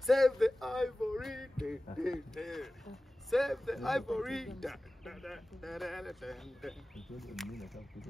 Save the ivory. Save the ivory. da, mimi nataka